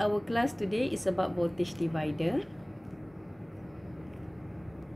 Our class today is about voltage divider.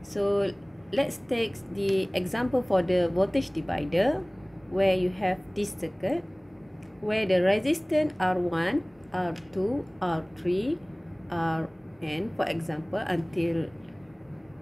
So let's take the example for the voltage divider where you have this circuit where the resistance R1, R2, R3, Rn for example until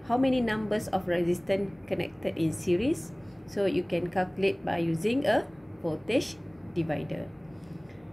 how many numbers of resistance connected in series. So you can calculate by using a voltage divider.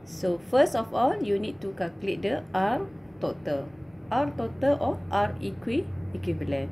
So first of all, you need to calculate the R total. R total or R equi equivalent.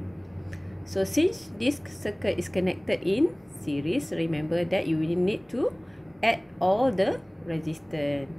So since this circuit is connected in series, remember that you will need to add all the resistance.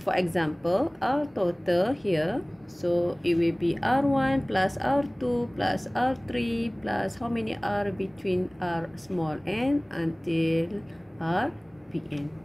For example, R total here, so it will be R1 plus R2 plus R3 plus how many R between R small n until R Pn.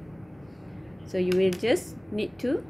So you will just need to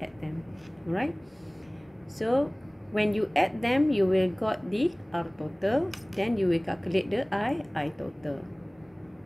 add them, right? So when you add them, you will got the R total. Then you will calculate the I, I total.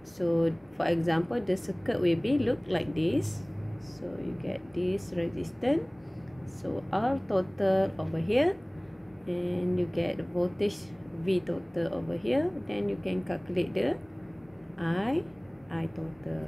So for example, the circuit will be look like this. So you get this resistance. So R total over here. And you get the voltage V total over here. Then you can calculate the I, I total.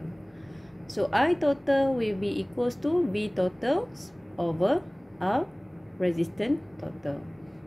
So I total will be equals to V total over R resistance total.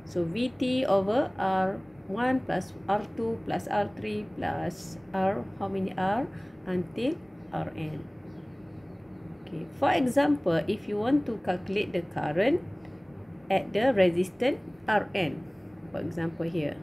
So VT over R1 plus R2 plus R3 plus R how many R until Rn. Okay. For example, if you want to calculate the current at the resistance Rn, for example here.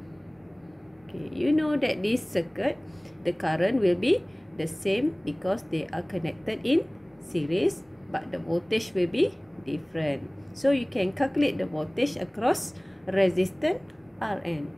Okay, you know that this circuit, the current will be the same because they are connected in series, but the voltage will be different. So you can calculate the voltage across resistance Rn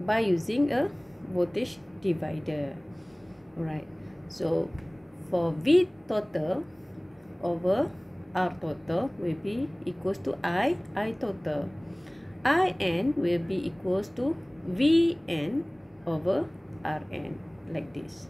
by using a voltage divider. Alright. So for V total over R total will be equals to I, I total. IN will be equals to VN over RN like this.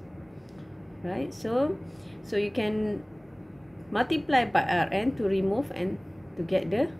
Right? So, so you can multiply by RN to remove and to get the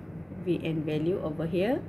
VN value over here.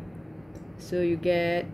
So you get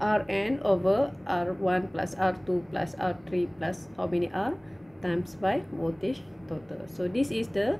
Rn over R1 plus R2 plus R3 plus how many R? times by voltage total. So this is the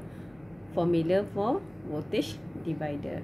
formula for voltage divider.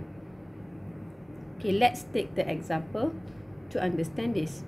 Okay, let's take the example to understand this.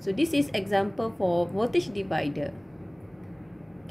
So this is example for voltage divider.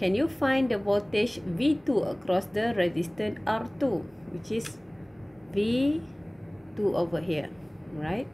Can you find the voltage V2 across the resistance R2 which is V2 over here, right?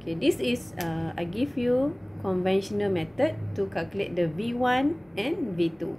Okay, this is uh, I give you conventional method to calculate the V1 and V2.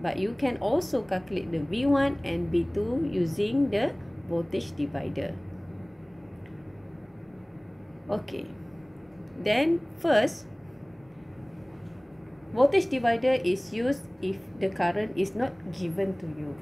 But you can also calculate the V1 and V2 using the voltage divider. Okay. Then first, voltage divider is used if the current is not given to you.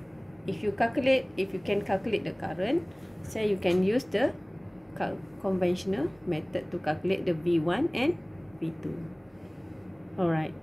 If you calculate, if you can calculate the current, say you can use the conventional method to calculate the V1 and V2. Alright.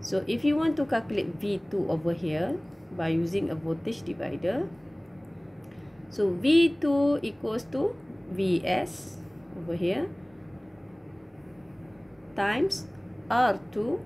So if you want to calculate V2 over here by using a voltage divider. So V2 equals to Vs over here times R2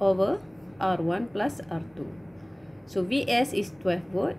over R1 plus R2. So Vs is 12 volt.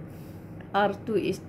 R2 is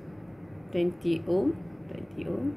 20 ohm. 20 ohm.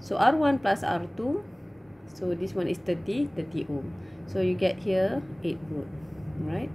So R1 plus R2 So this one is 30, 30 ohm. So you get here 8 volt, right?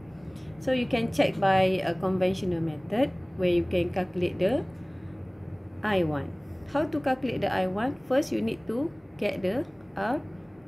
So you can check by a conventional method where you can calculate the I1. How to calculate the I1? First you need to get the R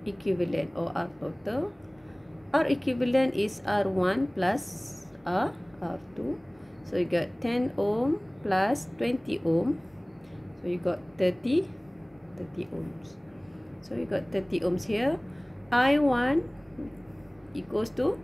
equivalent or R total. R equivalent is R1 plus R, R2. So you got 10 ohm plus 20 ohm. So you got 30, 30 ohms. So you got 30 ohms here. I1 equals to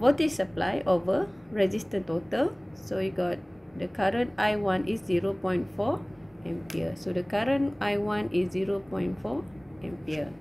voltage supply over resistance total. So you got the current I1 is 0.4 ampere. So the current I1 is 0.4 ampere.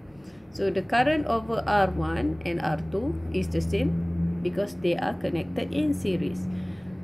So the current over R1 and R2 is the same because they are connected in series.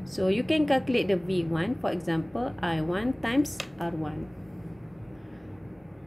So you can calculate the V1. For example, I1 times R1.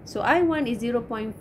So I1 is 0.4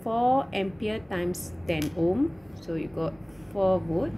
ampere times 10 ohm. So you got 4 volt.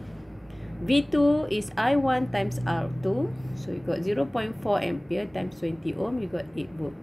V2 is I1 times R2. So you got 0.4 ampere times 20 ohm. You got 8 volt.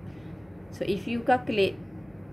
So if you calculate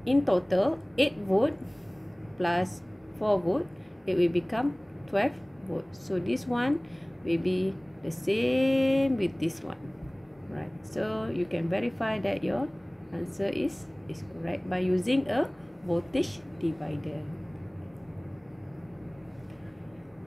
in total 8 volt plus 4 volt, it will become 12 volt. So this one will be the same with this one. Right. So you can verify that your answer is is correct by using a voltage divider.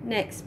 Next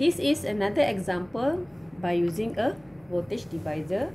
this is another example by using a voltage divider.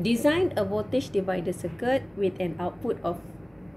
Design a voltage divider circuit with an output of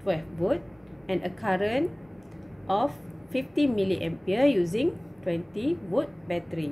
12 volt and a current of 50 milliampere using 20 volt battery.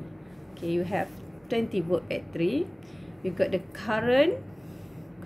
Okay you have 20 volt battery. You got the current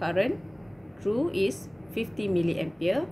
current through is 50 milliampere.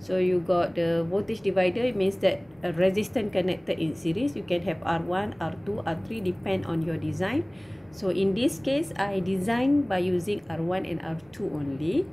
So you got the voltage divider it means that a resistance connected in series you can have R1 R2 R3 depend on your design. So in this case I design by using R1 and R2 only.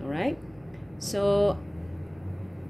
Alright so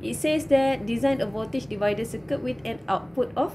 it says that design a voltage divider circuit with an output of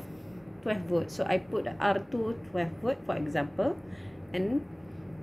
12 volt. So I put R2 12 volt for example and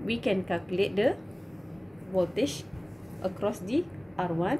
we can calculate the voltage across the R1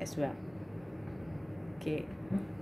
as well. Okay.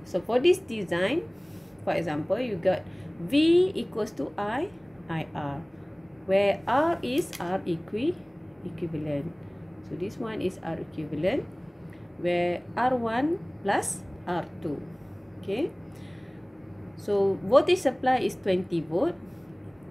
So for this design, for example, you got V equals to I, IR. Where R is R equi, equivalent. So this one is R equivalent. Where R1 plus R2. Okay. So voltage supply is 20 volt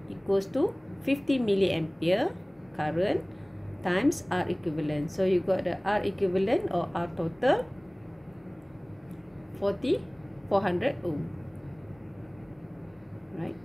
equals to 50 milliampere current times R equivalent. So you got the R equivalent or R total 40 400 ohm. Right.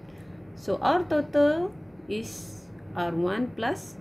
So R total is R1 plus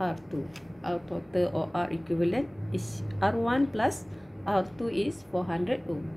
R2. R total or R equivalent is R1 plus R2 is 400 ohm.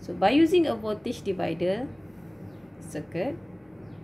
So by using a voltage divider circuit,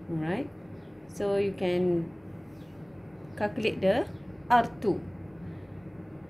right? So you can calculate the R2.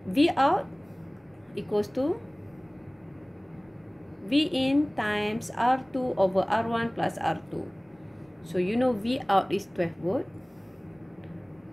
V out equals to V in times R2 over R1 plus R2. So you know V out is 12 volt.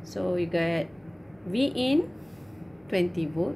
So you get V in 20 volt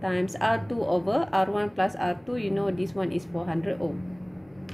times R2 over R1 plus R2 you know this one is 400 ohm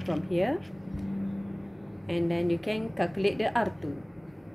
from here. And then you can calculate the R2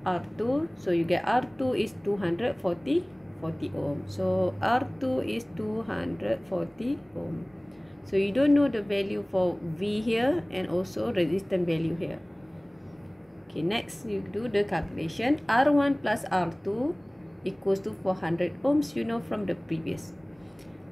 R2 so you get R2 is 240 40 ohm. So R2 is 240 ohm. So you don't know the value for V here and also resistance value here. Okay next you do the calculation. R1 plus R2 equals to 400 ohms you know from the previous.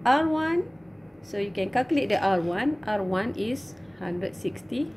R1 so you can calculate the R1 R1 is 160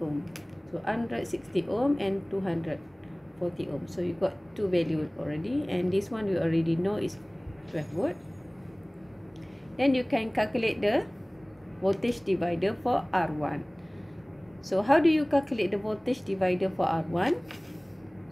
ohm. So 160 ohm and 240 ohm. So you got two value already and this one you already know is 12 volt. Then you can calculate the voltage divider for R1 so how do you calculate the voltage divider for R1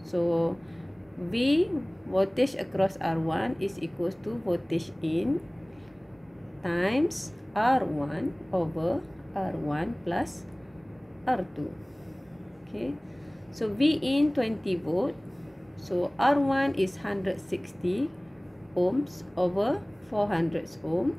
so V voltage across R1 is equals to voltage in times R1 over R1 plus R2. Okay. So V in 20 volt. So R1 is 160 ohms over 400 ohm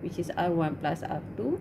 which is R1 plus R2.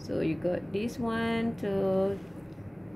So you got this one to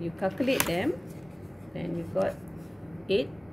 you calculate them then you got 8 volt.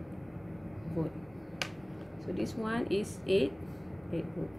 So this one is 8 8 volt.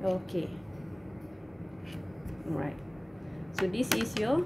Okay. Alright. So this is your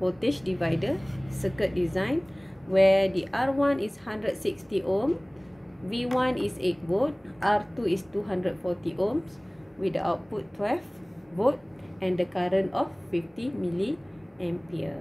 voltage divider circuit design where the R1 is 160 ohm, V1 is 8 volt, R2 is 240 ohms with the output 12 volt and the current of 50 milliampere.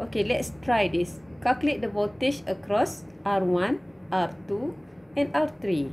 Okay, let's try this. Calculate the voltage across R1, R2 and R3.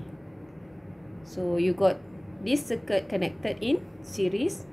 So you got this circuit connected in series.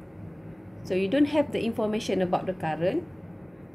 So you don't have the information about the current.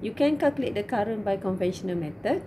You can calculate the current by conventional method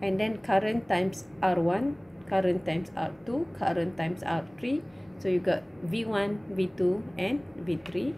and then current times R1, current times R2, current times R3. So you got V1, V2 and V3.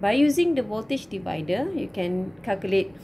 By using the voltage divider, you can calculate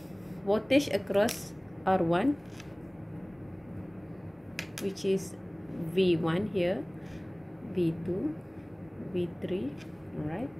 voltage across R1 which is V1 here, V2, V3, alright.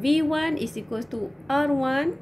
V1 is equal to R1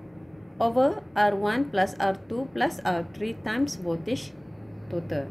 over R1 plus R2 plus R3 times voltage total.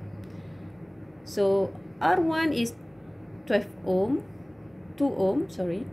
So R1 is 12 ohm, 2 ohm, sorry,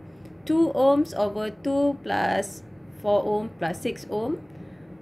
2 ohms over 2 plus 4 ohm plus 6 ohm.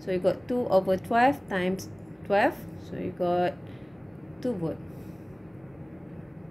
So you got 2 over 12 times 12. So you got 2 volt.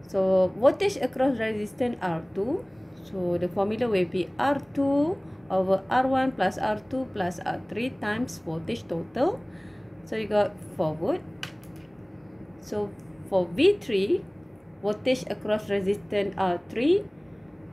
So voltage across resistance R2 So the formula will be R2 over R1 plus R2 plus R3 times voltage total. So you got 4 volt. So for V3, voltage across resistance R3,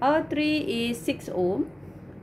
R3 is 6 ohm.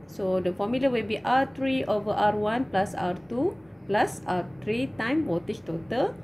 So the formula will be R3 over R1 plus R2 plus R3 times voltage total.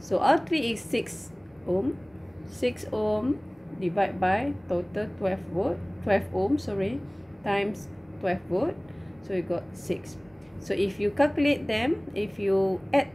So R3 is 6 ohm. 6 ohm divided by total 12 volt. 12 ohm sorry times 12 volt so you got 6 so if you calculate them if you add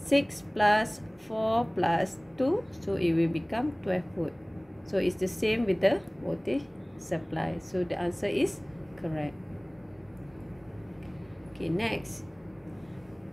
6 plus 4 plus 2 so it will become 12 volt so it's the same with the voltage supply so the answer is correct okay next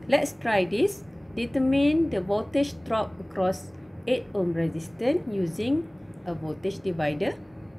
let's try this determine the voltage drop across 8 ohm resistance using a voltage divider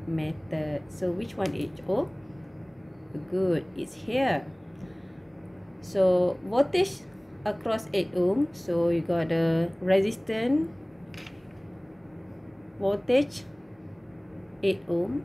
method. So which one is O? Good, it's here. So voltage across 8 ohm. So you got the resistance voltage 8 ohm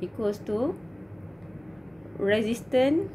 equals to resistance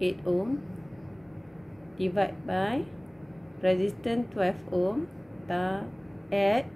8 ohm divided by resistance 12 ohm add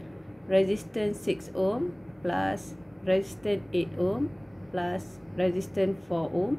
resistance 6 ohm plus resistance 8 ohm plus resistance 4 ohm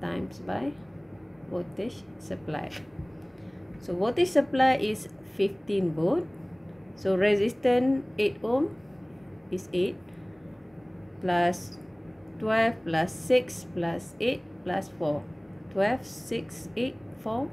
times by voltage supply. So voltage supply is 15 volt. So resistance 8 ohm is 8 plus 12 plus 6 plus 8 plus 4. 12, 6, 8, 4.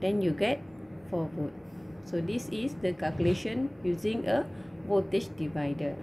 Then you get 4 volt. So this is the calculation using a voltage divider.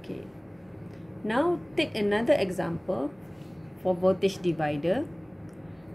Okay. Now take another example for voltage divider.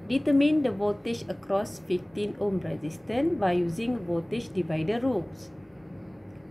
Determine the voltage across 15 ohm resistance by using voltage divider rules.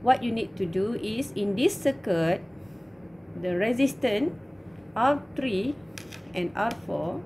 What you need to do is in this circuit, the resistance R3 and R4,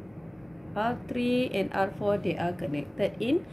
R3 and R4 they are connected in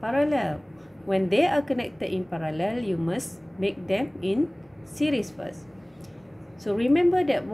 parallel. When they are connected in parallel, you must make them in series first. So remember that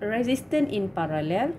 resistance in parallel,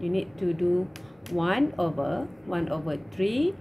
you need to do 1 over 1 over 3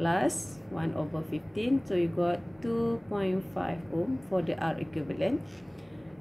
plus 1 over 15. So you got 2.5 ohm for the R equivalent.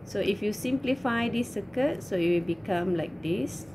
So if you simplify this circuit, so it will become like this,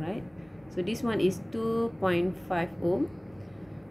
right? So this one is 2.5 ohm.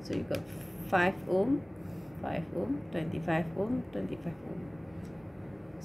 So you got 5 ohm, 5 ohm, 25 ohm, 25 ohm.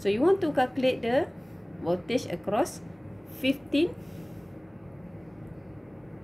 So you want to calculate the voltage across 15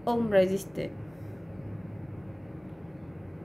ohm resistor.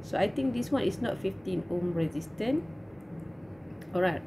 So I think this one is not 15 ohm resistor. Alright.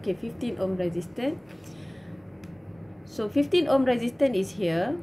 Okay, 15 ohm resistor. So 15 ohm resistor is here.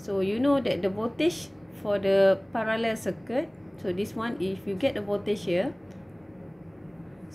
So you know that the voltage for the parallel circuit. So this one, if you get the voltage here,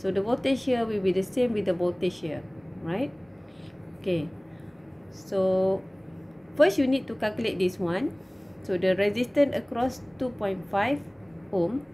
So the voltage here will be the same with the voltage here, right? Okay. So first you need to calculate this one. So the resistance across 2.5 ohm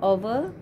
over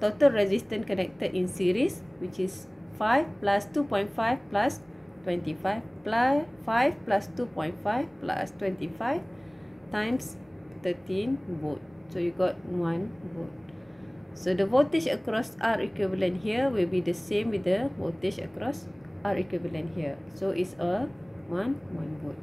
total resistance connected in series which is 5 plus 2.5 plus 25 plus 5 plus 2.5 plus 25 times 13 volt. So you got 1 volt. So the voltage across R equivalent here will be the same with the voltage across R equivalent here. So it's a 1 1 volt.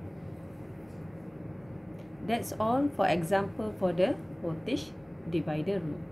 That's all for example for the voltage divider route